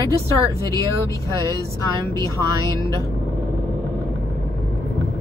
wanted to start video because I'm behind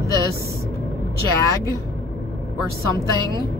this Jag or something.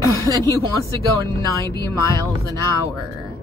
and he wants to go 90 miles an hour.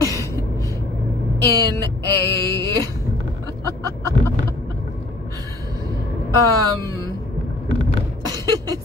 in a um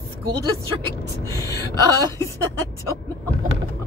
school district. Uh, I don't know.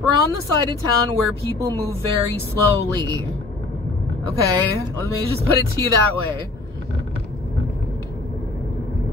We're on the side of town where people move very slowly. Okay, let me just put it to you that way.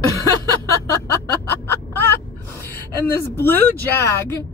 and this blue jag,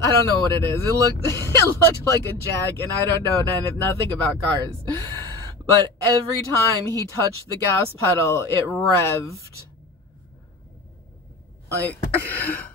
I don't know what it is. It looked it looked like a jag, and I don't know nothing about cars. But every time he touched the gas pedal, it revved like,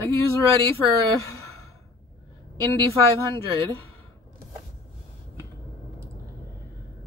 like he was ready for Indy 500.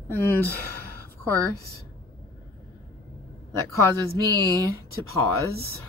And of course, that causes me to pause.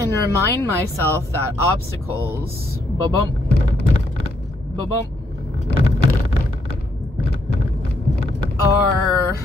and remind myself that obstacles, ba-bump, bump are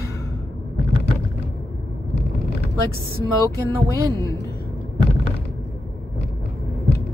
like smoke in the wind.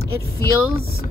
It feels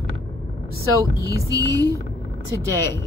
so easy today.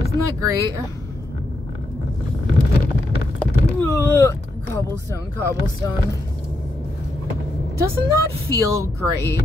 Isn't that great? cobblestone, cobblestone. Doesn't that feel great?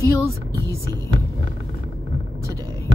feels easy today.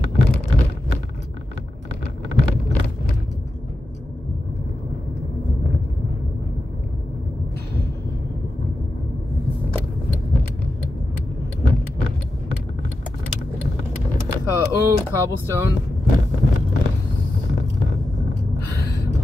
Uh, oh, cobblestone.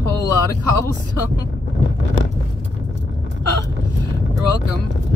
whole lot of cobblestone. You're welcome.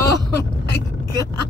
Oh my god.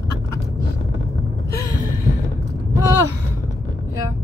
Oh, yeah.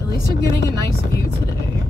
At least you're getting a nice view today.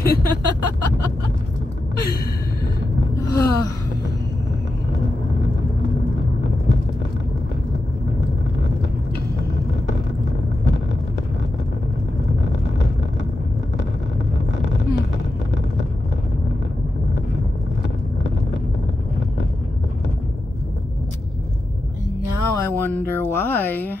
wonder why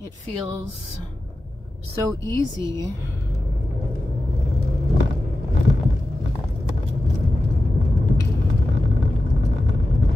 it feels so easy.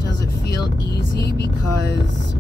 Does it feel easy because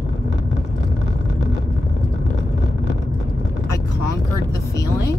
I conquered the feeling?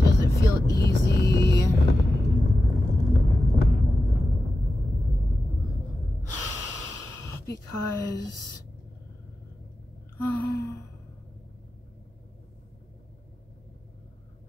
Does it feel easy because um,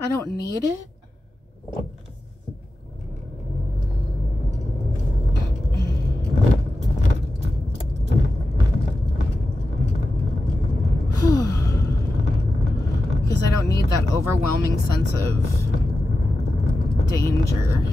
I don't need it. Because I don't need that overwhelming sense of danger.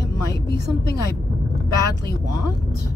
It might be something I badly want.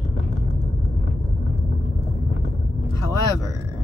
However,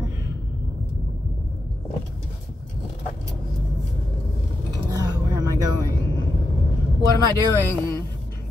oh, where am I going? What am I doing?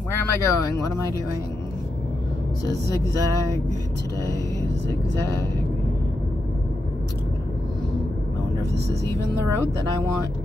Where am I going? What am I doing? It says zigzag today, zigzag. I wonder if this is even the road that I want.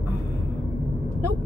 Nope.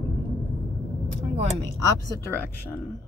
I'm going the opposite direction.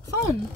Fun.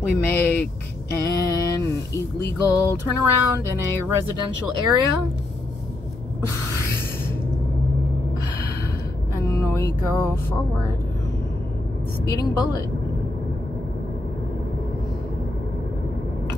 We make an illegal turnaround in a residential area. me go forward. Speeding bullet.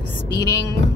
Speeding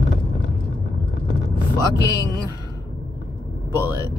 fucking bullet.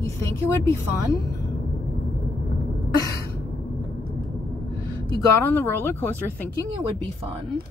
You think it would be fun? you got on the roller coaster thinking it would be fun.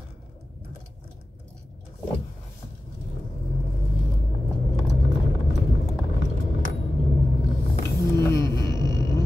Hmm.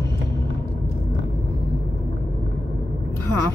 Huh.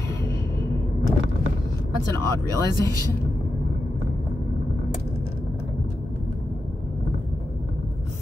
That's an odd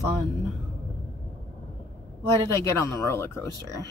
Fun. Why did I get on the roller coaster?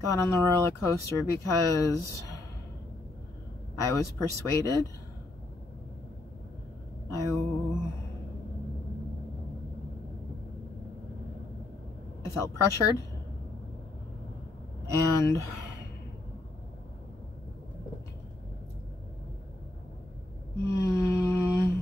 Got on the roller coaster because I was persuaded. I I felt pressured and hmm,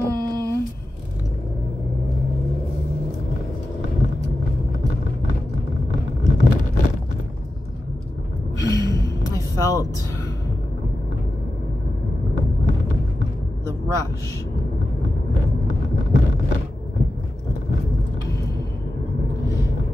hmm, I felt the rush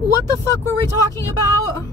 What the fuck were we talking about?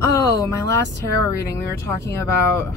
Oh, my last tarot reading, we were talking about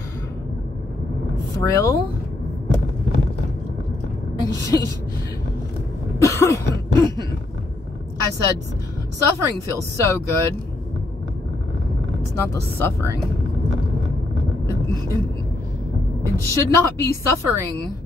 thrill. I said, suffering feels so good. It's not the suffering. It, it, it should not be suffering.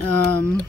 Um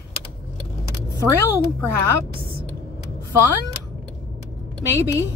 thrill, perhaps. Fun? Maybe.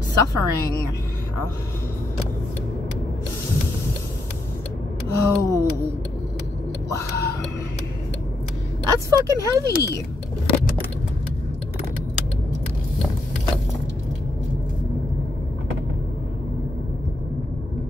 Suffering. Oh. That's fucking heavy.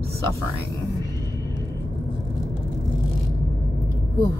Suffering. Whew.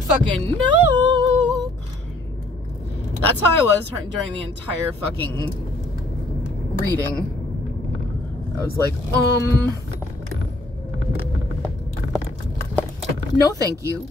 Fucking no. That's how I was during the entire fucking reading. I was like, um, no thank you.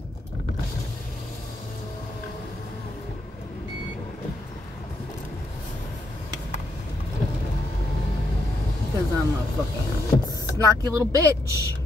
Because I'm a fucking snarky little bitch.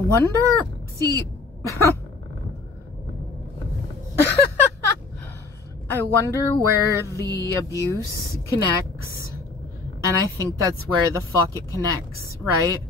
Wonder, see, I wonder where the abuse connects. And I think that's where the fuck it connects, right?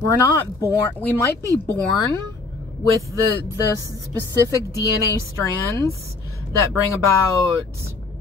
We're not born, we might be born with the, the specific DNA strands that bring about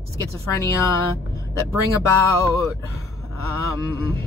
schizophrenia, that bring about um,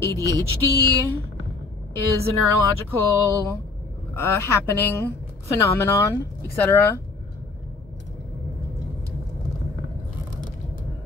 ADHD, is a neurological uh, happening, phenomenon, etc.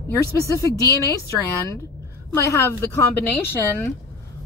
Your specific DNA strand might have the combination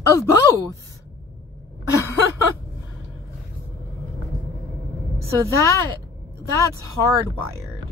of both. so that that's hardwired.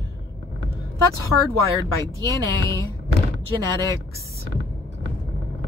That's hardwired by DNA, genetics.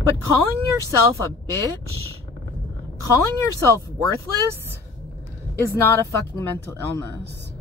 But calling yourself a bitch calling yourself worthless is not a fucking mental illness.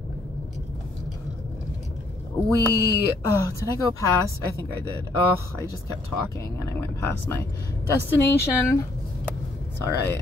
We, oh, did I go past? I think I did. Oh, I just kept talking and I went past my destination. It's all right.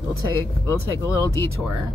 We'll take, we'll take a little detour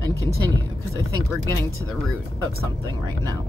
and continue because I think we're getting to the root of something right now.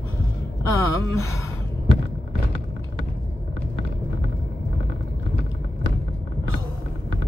Um,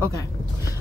Okay.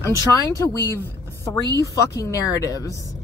I'm trying to weave three fucking narratives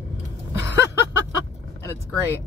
and It's great.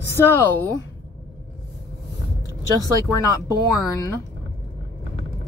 So, just like we're not born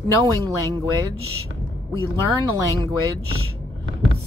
knowing language, we learn language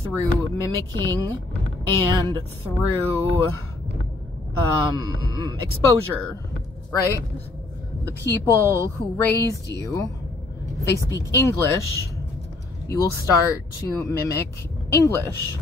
through mimicking and through um, exposure, right? The people who raised you, they speak English, you will start to mimic English,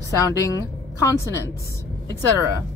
sounding consonants, etc.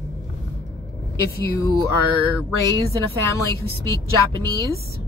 If you are raised in a family who speak Japanese,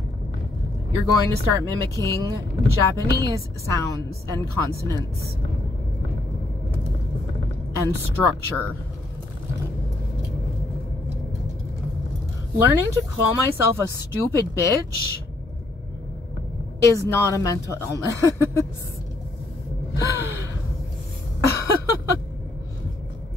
you're going to start mimicking Japanese sounds and consonants and structure. Learning to call myself a stupid bitch is not a mental illness.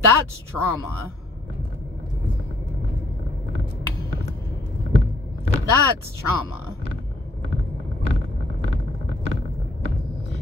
That's trauma. That's trauma.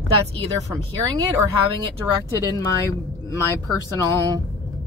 That's either from hearing it or having it directed in my my personal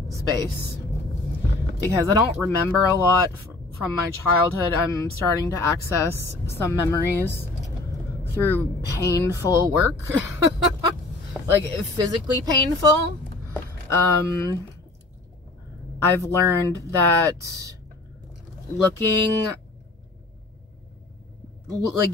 space. Because I don't remember a lot from my childhood. I'm starting to access some memories through painful work. like physically painful. Um I've learned that looking like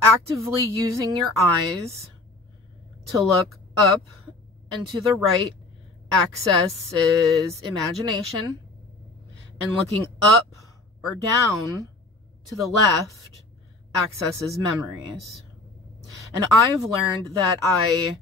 actively using your eyes to look up and to the right accesses imagination and looking up or down to the left accesses memories. And I've learned that I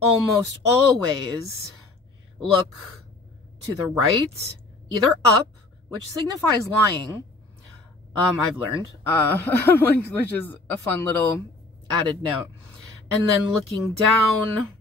almost always look to the right, either up, which signifies lying, um, I've learned, uh, which is a fun little added note. And then looking down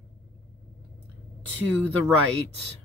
to the right,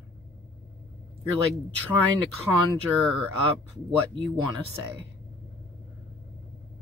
you're like trying to conjure up what you want to say.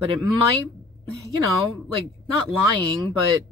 But it might, you know, like not lying, but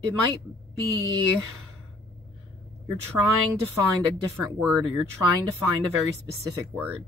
it might be you're trying to find a different word or you're trying to find a very specific word.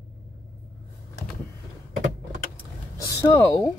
So,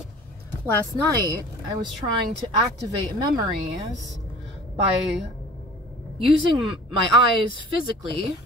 last night I was trying to activate memories by using my eyes physically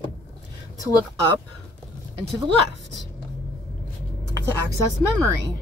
to look up and to the left to access memory.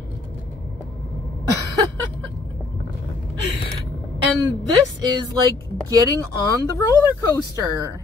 and this is like getting on the roller coaster.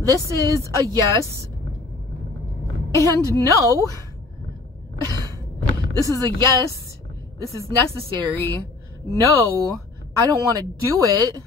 This is a yes and no this is a yes. This is necessary. No, I don't want to do it.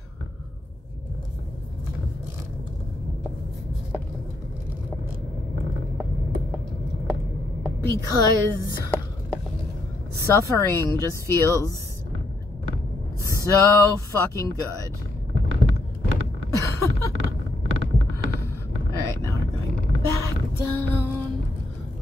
Because suffering just feels so fucking good. Alright, now we're going back down.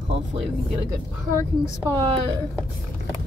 Hopefully we can get a good parking spot.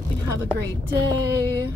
We can have a great day.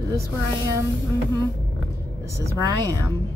Is this where I am? Mm-hmm. This is where I am.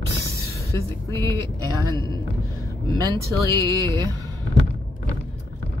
Physically and mentally,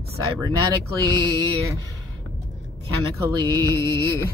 cybernetically, chemically,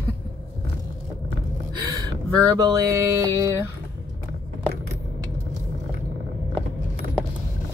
verbally.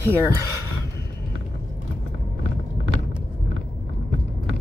Here.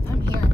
I'm here.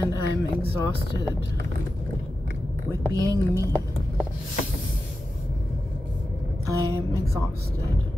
And I'm exhausted with being me. Exhausted.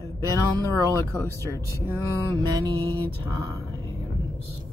I've been on the roller coaster too many times.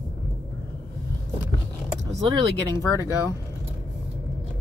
I was literally getting vertigo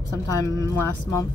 sometime last month.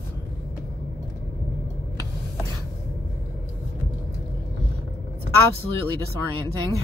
It's absolutely disorienting.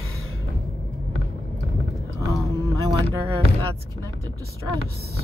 Wonder if that's connected to stress.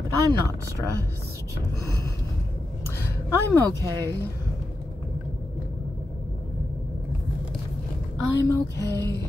But I'm not stressed. I'm okay. I'm okay.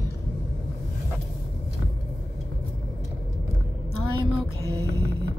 I'm okay.